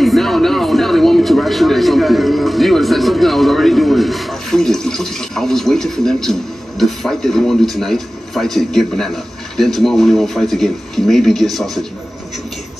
please. Now, now, now they want me to ration them something. Do you understand? Something I was already doing. Freedom. I was waiting for them to, the fight that they want to do tonight, fight it, get banana. Then tomorrow when they want to fight again, he maybe get sausage.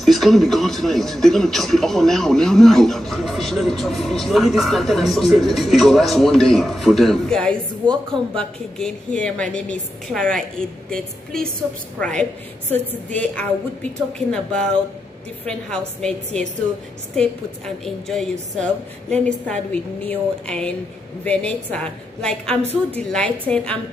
It's gonna be gone tonight. They're gonna chop it all now, now, now. Fish, not the chop fish, only this plantain and sausage. It go last one day for them. guys welcome back again here my name is clara Edet. please subscribe so today i would be talking about different housemates here. So stay put and enjoy yourself. Let me start with Neo and Venita. Like I'm so delighted I'm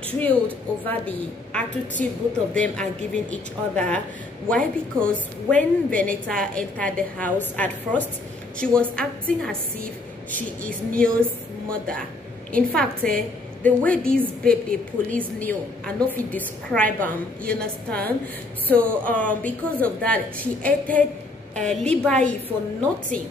thrilled over the attitude both of them are giving each other. Why? Because when Venita entered the house at first she was acting as if she is Neo's mother. In fact eh, the way this babe the police knew i know if you describe them you understand? So um because of that she hated uh, libai for nothing.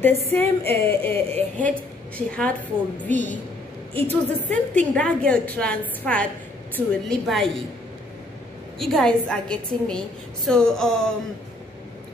The same uh, uh, head she had for v it was the same thing that girl transferred to libai you guys are getting me? So um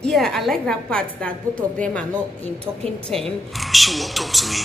yeah i like that part that both of them are not in talking term. She walked up to me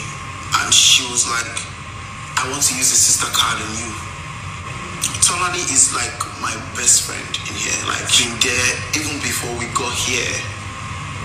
and she was like, I want to use the sister card on you. Tolani is like my best friend in here. Like been there even before we got here.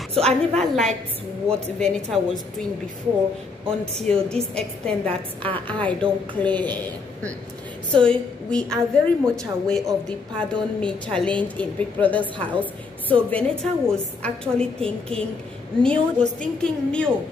so i never liked what venita was doing before until this extent that her eye don't clear Hmm. so we are very much aware of the pardon me challenge in big brother's house so Venita was actually thinking new, was thinking Neo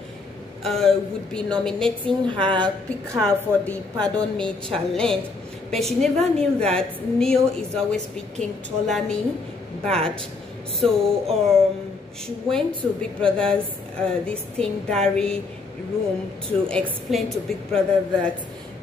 uh, would be nominating her pick her for the pardon me challenge. But she never knew that Neo is always picking Tolani bad so um she went to big brother's uh, this thing diary room to explain to big brother that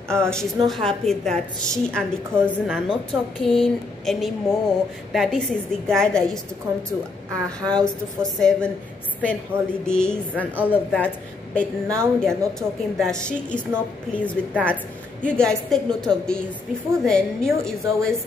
uh, she's not happy that she and the cousin are not talking anymore that this is the guy that used to come to our house 247 spend holidays and all of that but now they are not talking that she is not pleased with that. You guys take note of this. Before then Neil is always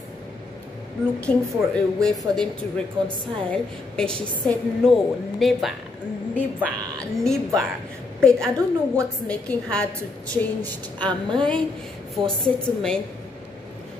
looking for a way for them to reconcile but she said no never never never. But i don't know what's making her to change her mind for settlement.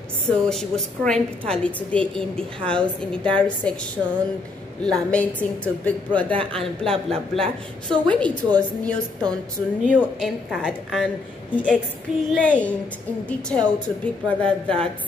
So she was crying bitterly today in the house in the diary section lamenting to big brother and blah blah blah so when it was neo's turn to neo entered and he explained in detail to big brother that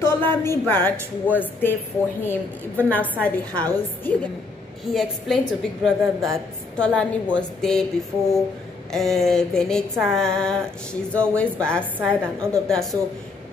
Tolani Baj was there for him even outside the house. He explained to Big Brother that Tolani was there before uh, Venita. She's always by her side and all of that. So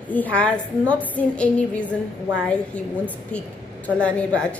he has not seen any reason why he won't pick Tolani Baj.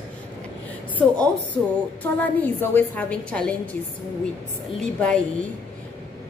So also, Tolani is always having challenges with Libai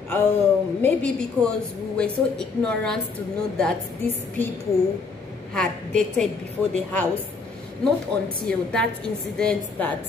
um, maybe because we were so ignorant to know that these people had dated before the house. Not until that incident that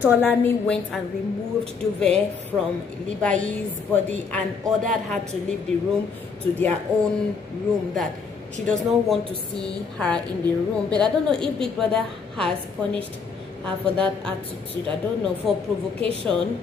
Tolani went and removed duvet from Libai's body and ordered her to leave the room to their own room that she does not want to see her in the room. But I don't know if Big Brother has punished her for that attitude I don't know for provocation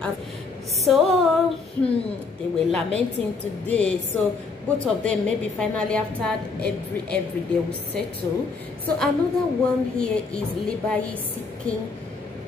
uh, so hmm, they were lamenting today so both of them maybe finally after every every day will settle so another one here is Libai seeking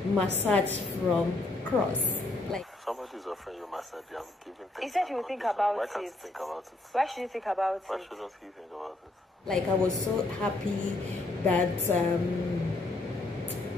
massage from cross like Somebody's offering you massage. I'm giving. He said you would think about Why can't you it. think about it? Why should you think about Why it? Why shouldn't he think about it? like i was so happy that um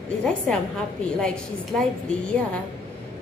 did i say i'm happy? Like she's lively yeah.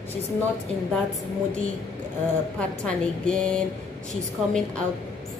She's not in that moody uh, pattern again. She's coming out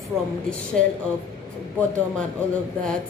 from the shell of boredom and all of that.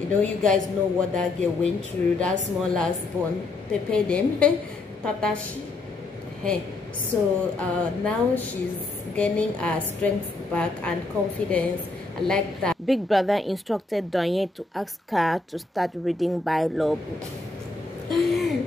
You know you guys know what that girl went through that small last born pepe them tatashi hey so uh, now she's gaining her strength back and confidence. I like that. Big brother instructed Danye to ask her to start reading by bible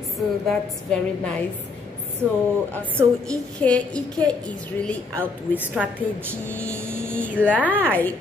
so that's very nice. So uh, so ike ike is really out with strategy like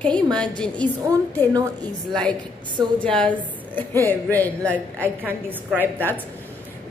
can you imagine? His own tenor is like soldiers rain like i can't describe that.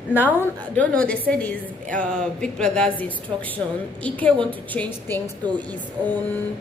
Now i don't know they said his uh, big brother's instruction ike want to change things to his own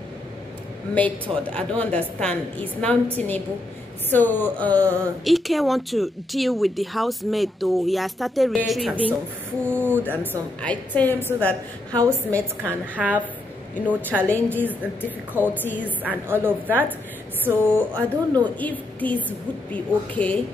method. I don't understand. It's now Tinubu. So uh ike want to deal with the housemate though. He has started retrieving some food and some items so that housemates can have you know challenges and difficulties and all of that. So i don't know if this would be okay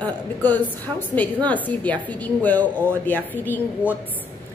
uh, because housemaid is not as if they are feeding well or they are feeding what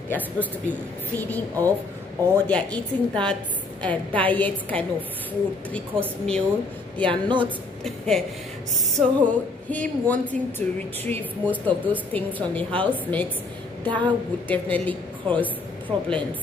they are supposed to be feeding of or they are eating that uh, diet kind of food three course meal. They are not so him wanting to retrieve most of those things from the housemates that would definitely cause problems.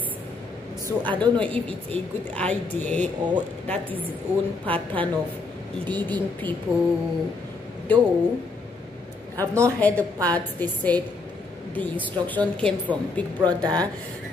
So i don't know if it's a good idea or that is his own pattern of leading people. Though i've not heard the part they said the instruction came from big brother.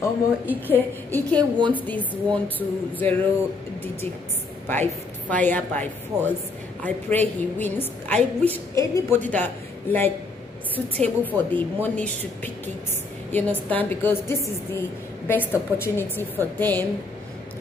Omo Ike Ike wants this one to zero digits by fire by force. I pray he wins. I wish anybody that like suitable for the money should pick it. You understand? Because this is the best opportunity for them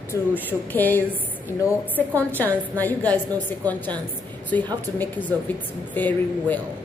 to showcase, you know, second chance. Now you guys know second chance. So you have to make use of it very well.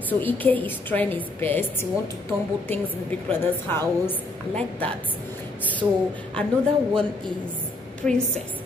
So Ike is trying his best. He want to tumble things in Big Brother's house. I like that. So another one is Princess.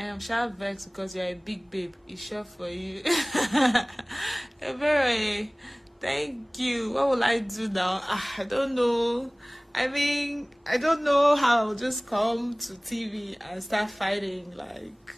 I am sharp vexed because you're a big babe. It's sure for you. very thank you. What will I do now? Ah, I don't know. I mean, I don't know how I'll just come to TV and start fighting like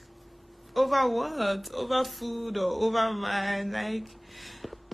over what? Over food or over man? Like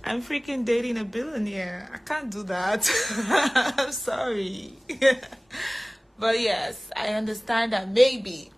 I'm freaking dating a billionaire. I can't do that. I'm sorry. but yes, I understand that maybe,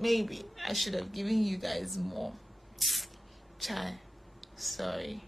maybe I should have given you guys more. Chai, sorry.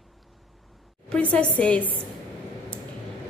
Princess says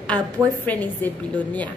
her boyfriend is a billionaire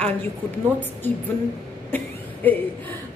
and you could not even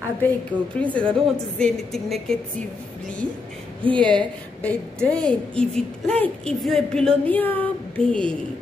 I beg you, princess, I don't want to say anything negatively here, but then if you like, if you're a billionaire babe,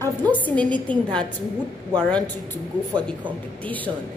I've not seen anything that would warrant you to go for the competition.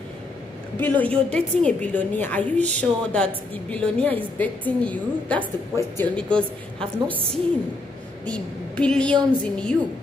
Below, you're dating a billionaire. Are you sure that the billionaire is dating you? That's the question because I've not seen the billions in you.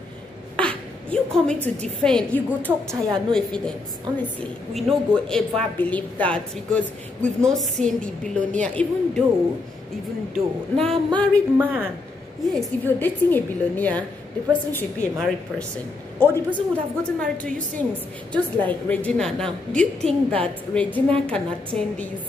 You coming to defend. You go talk tire no evidence. Honestly we no go ever believe that because we've not seen the billionaire. Even though even though now married man. Yes if you're dating a billionaire the person should be a married person. Or the person would have gotten married to you since just like regina now. Do you think that regina can attend this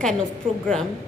kind of program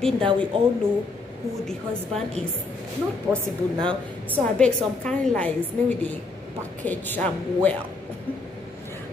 being that we all know who the husband is? Not possible now. So i beg some kind lies. Maybe they package them well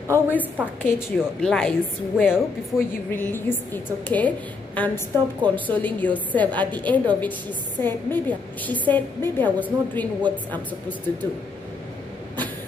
always package your lies well before you release it okay? And stop consoling yourself. At the end of it she said maybe she said maybe i was not doing what i'm supposed to do.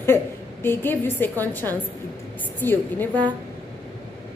They gave you second chance still you never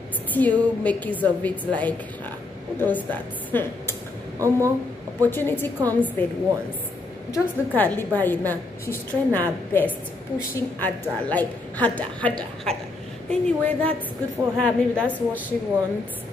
still make use of it like ah, who does that? More opportunity comes but once just look at Libaina. She's trying her best, pushing harder, like harder, harder, harder. Anyway, that's good for her. Maybe that's what she wants.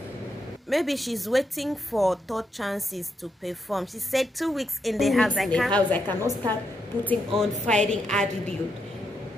Maybe she's waiting for third chances to perform. She said two weeks in the house. I in the house, I cannot start putting on fighting attitude.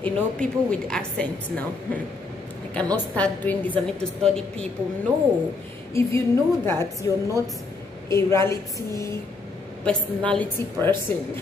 You know, people with accent now. I cannot start doing this. I need to study people. No. If you know that you're not a reality personality person.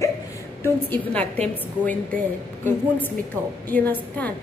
Don't even attempt going there because mm. won't meet up. You understand?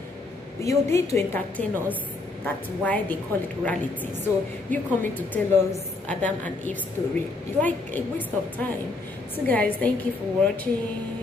You're there to entertain us that's why they call it reality. So you coming to tell us adam and eve story it's like a waste of time. So guys thank you for watching